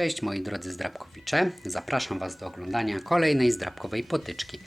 Cześć moi drodzy zdrabkowicze, zapraszam Was do oglądania kolejnej zdrabkowej potyczki.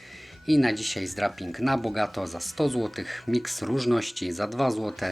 I na dzisiaj zdraping na bogato za 100 zł, miks różności za 2 zł,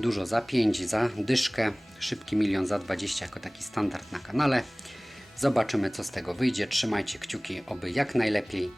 dużo za 5, za dyszkę, szybki milion za 20 jako taki standard na kanale. Zobaczymy co z tego wyjdzie, trzymajcie kciuki, oby jak najlepiej.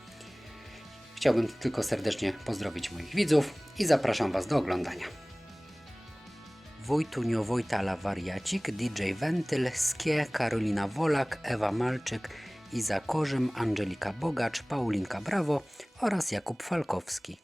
Chciałbym tylko serdecznie pozdrowić moich widzów i zapraszam Was do oglądania. Wojtunio Wojtala Wariacik, DJ Wentyl, Skie, Karolina Wolak, Ewa Malczyk, Iza Korzym, Angelika Bogacz, Paulinka Brawo oraz Jakub Falkowski.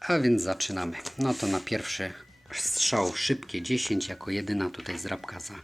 A więc zaczynamy. No to na pierwszy strzał szybkie 10 jako jedyna tutaj zrabka za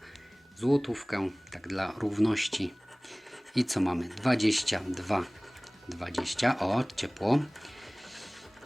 złotówkę, tak dla równości. I co mamy? 22, 20. O, ciepło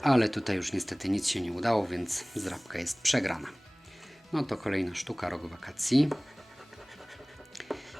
ale tutaj już niestety nic się nie udało, więc zdrabka jest przegrana. No to kolejna sztuka rok wakacji.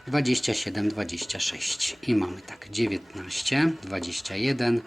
27, 26 i mamy tak 19, 21,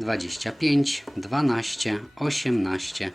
25, 12, 18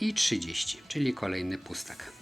i 30, czyli kolejny pustak.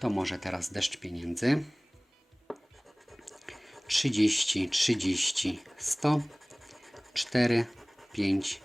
To może teraz deszcz pieniędzy. 30, 30, 100, 4, 5,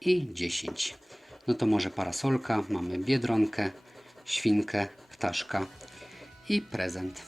i 10. No to może parasolka, mamy biedronkę, świnkę, ptaszka i prezent.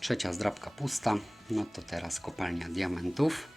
Trzecia zdrabka pusta, no to teraz kopalnia diamentów.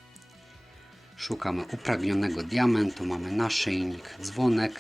Szukamy upragnionego diamentu, mamy naszyjnik, dzwonek,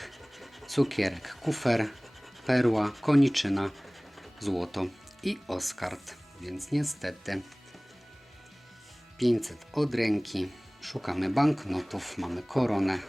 cukierek, kufer, perła, koniczyna, złoto i oskart, więc niestety 500 od ręki, Szukamy banknotów. Mamy koronę,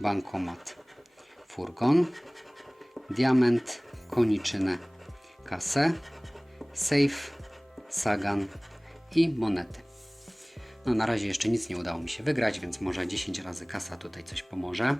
bankomat, furgon, diament, koniczynę, kasę, safe, sagan i monety. No na razie jeszcze nic nie udało mi się wygrać, więc może 10 razy kasa tutaj coś pomoże.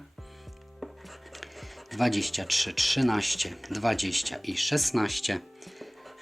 23, 13, 20 i 16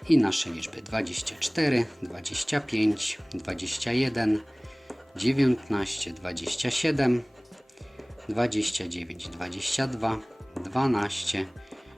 i nasze liczby 24, 25, 21, 19, 27, 29, 22, 12,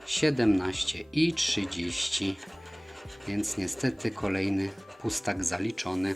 17 i 30. Więc niestety kolejny pustak zaliczony.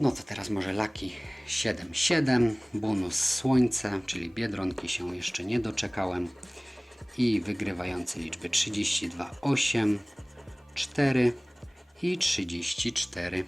No to teraz może laki 7, 7, bonus słońce, czyli biedronki się jeszcze nie doczekałem. I wygrywający liczby 32, 8, 4 i 34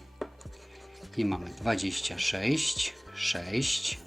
i mamy 26, 6,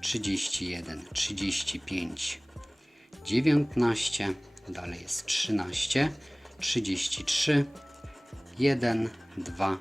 31, 35, 19, dalej jest 13, 33, 1, 2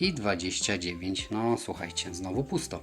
i 29. No słuchajcie, znowu pusto.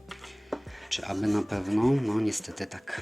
Czy aby na pewno? No niestety tak.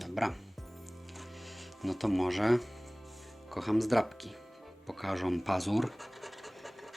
Dobra. No to może kocham zdrabki. Pokażą pazur.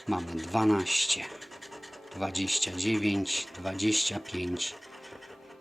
Mamy 12. 29, 25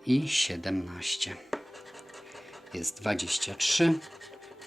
i 17. Jest 23,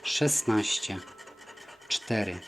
16, 4,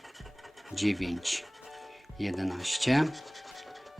9, 11,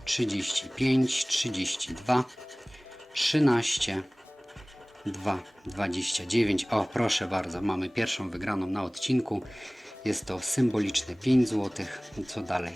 35, 32, 13, 2, 29. O, proszę bardzo, mamy pierwszą wygraną na odcinku. Jest to symboliczne 5 zł. Co dalej?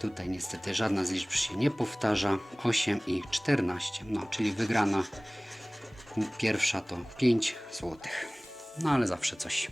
Tutaj niestety żadna z liczb się nie powtarza. 8 i 14. No, czyli wygrana pierwsza to 5 zł. No ale zawsze coś.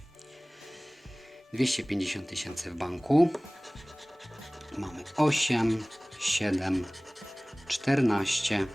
250 tysięcy w banku. Mamy 8, 7, 14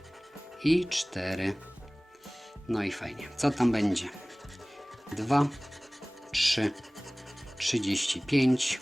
i 4. No i fajnie. Co tam będzie? 2, 3, 35,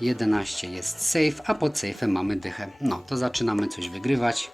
11 jest safe, a pod safe'em mamy dychę. No, to zaczynamy coś wygrywać.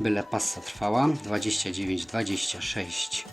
Byle passa trwała. 29, 26,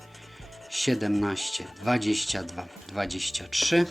17, 22, 23.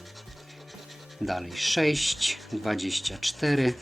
Dalej 6, 24,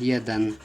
1,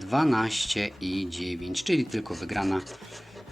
12 i 9, czyli tylko wygrana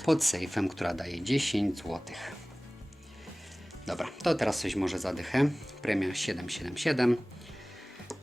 pod safe'em, która daje 10 zł. Dobra, to teraz coś może zadychę. Premia 777.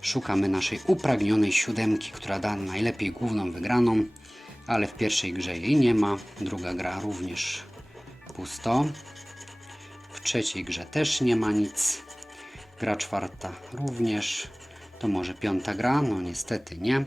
Szukamy naszej upragnionej siódemki, która da najlepiej główną wygraną, ale w pierwszej grze jej nie ma. Druga gra również pusto. trzeciej grze też nie ma nic. Gra czwarta również. To może piąta gra? No niestety nie.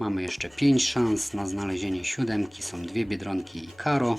Mamy jeszcze 5 szans na znalezienie siódemki. Są dwie biedronki i karo.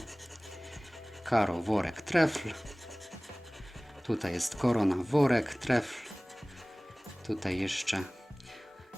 Karo, worek, trefl. Tutaj jest korona, worek, trefl. Tutaj jeszcze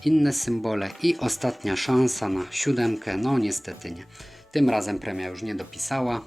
inne symbole i ostatnia szansa na siódemkę. No niestety nie. Tym razem premia już nie dopisała.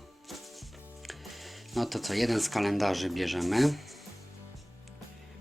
No to co, jeden z kalendarzy bierzemy.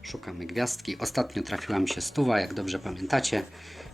Szukamy gwiazdki. Ostatnio trafiła mi się stuwa, jak dobrze pamiętacie,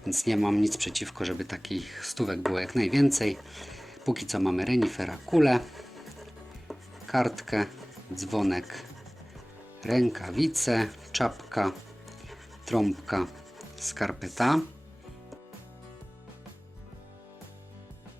więc nie mam nic przeciwko, żeby takich stówek było jak najwięcej. Póki co mamy renifera kulę, kartkę, dzwonek, rękawice, czapka, trąbka, skarpeta.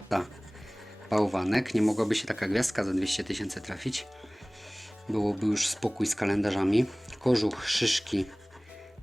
Ta, bałwanek. Nie mogłaby się taka gwiazdka za 200 tysięcy trafić. Byłoby już spokój z kalendarzami. Kożuch, szyszki,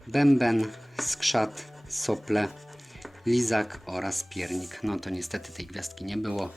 bęben, skrzat, sople, lizak oraz piernik. No to niestety tej gwiazdki nie było.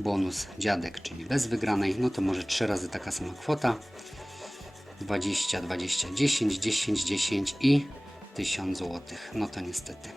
Bonus dziadek, czyli bez wygranej. No to może trzy razy taka sama kwota. 20, 20, 10, 10, 10 i 1000 zł. No to niestety.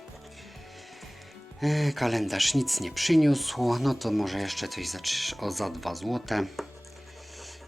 E, Kalendarz nic nie przyniósł. No to może jeszcze coś za, o, za 2 zł.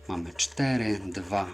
Mamy 4, 2,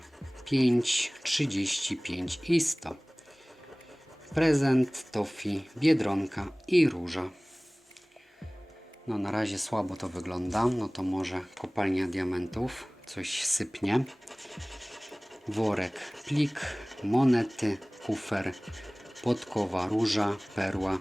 5, 35 i 100. Prezent, tofi, biedronka i róża. No na razie słabo to wygląda. No to może kopalnia diamentów. Coś sypnie. Worek, plik, monety, kufer, podkowa, róża, perła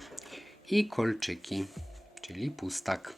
i kolczyki, czyli pustak.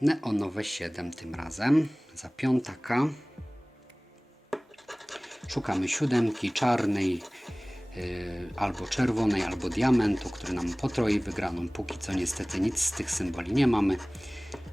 Neonowe 7 tym razem za piątaka. Szukamy siódemki czarnej, yy, albo czerwonej, albo diamentu, który nam potroi wygraną. Póki co niestety nic z tych symboli nie mamy.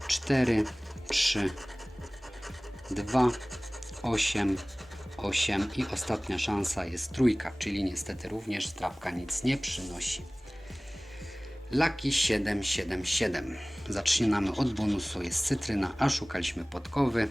4, 3, 2, 8, 8 i ostatnia szansa jest trójka, czyli niestety również strapka nic nie przynosi. Lucky 777. Zaczynamy od bonusu, jest cytryna, a szukaliśmy podkowy,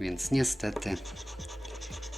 więc niestety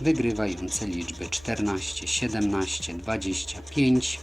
wygrywające liczby 14, 17, 25,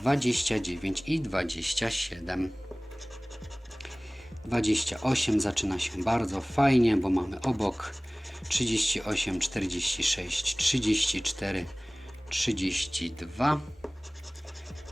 29 i 27. 28 zaczyna się bardzo fajnie, bo mamy obok 38, 46, 34, 32.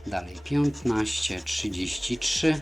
Dalej 15, 33,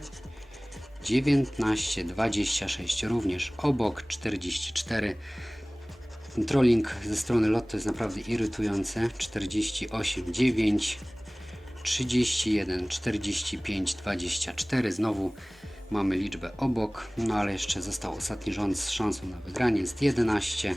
19, 26 również obok 44. Ten trolling ze strony Lotto jest naprawdę irytujący. 48, 9, 31, 45, 24. Znowu mamy liczbę obok, no ale jeszcze został ostatni rząd z szansą na wygranie. Jest 11,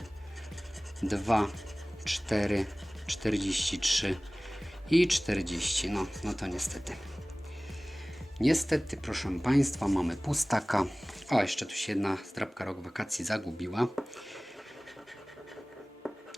2, 4, 43 i 40. No, no to niestety. Niestety, proszę Państwa, mamy pustaka. O, jeszcze tu się jedna zdrabka rok wakacji zagubiła.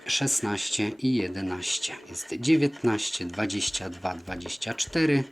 16 i 11. Jest 19, 22, 24,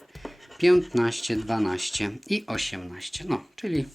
15, 12 i 18. No, czyli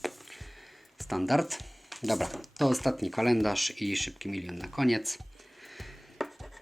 standard. Dobra, to ostatni kalendarz i szybki milion na koniec.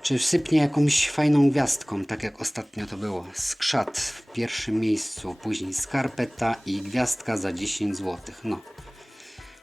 Czy sypnie jakąś fajną gwiazdką, tak jak ostatnio to było? Skrzat w pierwszym miejscu, później skarpeta i gwiazdka za 10 zł. No,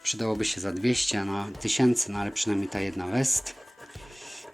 przydałoby się za 200 na 1000, no ale przynajmniej ta jedna west.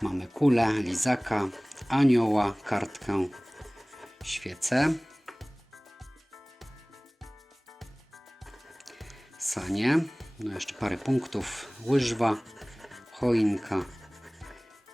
Mamy kulę, lizaka, anioła, kartkę, świecę. No jeszcze parę punktów, łyżwa, choinka,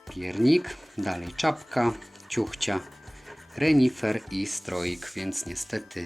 piernik, dalej czapka, ciuchcia, renifer i stroik, więc niestety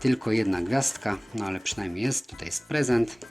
tylko jedna gwiazdka, no ale przynajmniej jest, tutaj jest prezent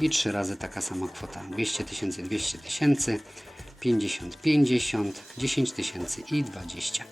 i trzy razy taka sama kwota, 200 tysięcy, 200 tysięcy, 50, 50, 10 tysięcy i 20.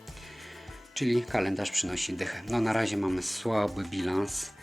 Czyli kalendarz przynosi dychę. No na razie mamy słaby bilans.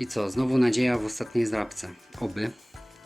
I co, znowu nadzieja w ostatniej zdrabce. Oby.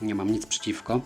Nie mam nic przeciwko.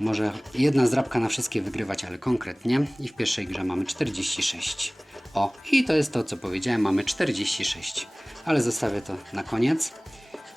Może jedna zdrabka na wszystkie wygrywać, ale konkretnie. I w pierwszej grze mamy 46. O, i to jest to, co powiedziałem. Mamy 46. Ale zostawię to na koniec.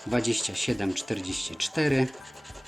27, 44,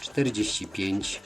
45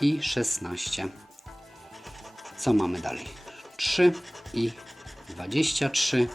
i 16. Co mamy dalej? 3 i 23,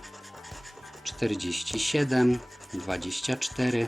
47, 24,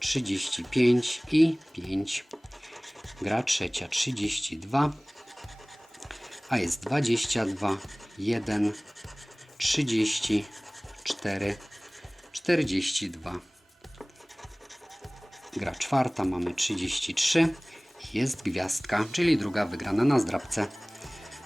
35 i 5. Gra trzecia 32, a jest 22, 1, 30, 4, 42. Gra czwarta mamy 33, jest gwiazdka, czyli druga wygrana na zdrabce.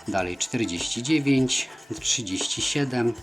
Dalej 49, 37,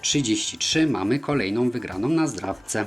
33 mamy kolejną wygraną na zdrabce.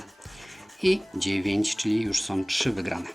I 9, czyli już są trzy wygrane.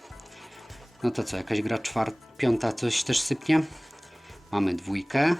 No to co, jakaś gra czwarta, piąta coś też sypnie? Mamy dwójkę,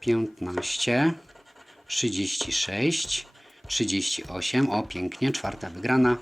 15, 36, 38, o pięknie, czwarta wygrana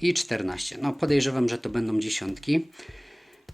i 14. No podejrzewam, że to będą dziesiątki,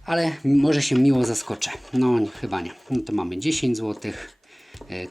ale może się miło zaskoczę. No chyba nie. No to mamy 10 zł, e,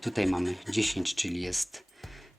tutaj mamy 10, czyli jest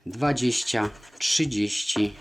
20, 30,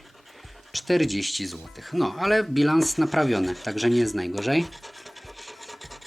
40 zł. No ale bilans naprawiony, także nie jest najgorzej.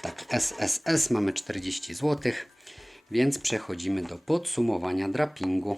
Tak, SSS mamy 40 zł, więc przechodzimy do podsumowania drapingu.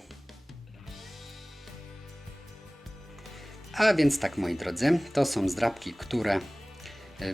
A więc tak moi drodzy, to są zdrapki, które e,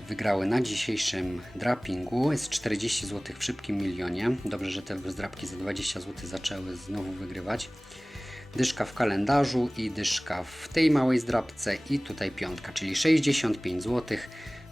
wygrały na dzisiejszym drapingu. Jest 40 zł w szybkim milionie. Dobrze, że te zdrapki za 20 zł zaczęły znowu wygrywać. Dyszka w kalendarzu i dyszka w tej małej zdrapce i tutaj piątka, czyli 65 zł.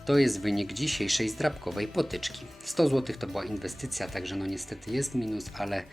To jest wynik dzisiejszej zdrapkowej potyczki. 100 zł to była inwestycja, także no niestety jest minus, ale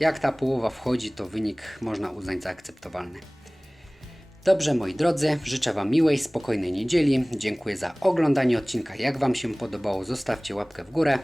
jak ta połowa wchodzi, to wynik można uznać za akceptowalny. Dobrze moi drodzy, życzę Wam miłej, spokojnej niedzieli. Dziękuję za oglądanie odcinka. Jak Wam się podobało, zostawcie łapkę w górę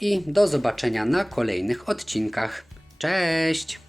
i do zobaczenia na kolejnych odcinkach. Cześć!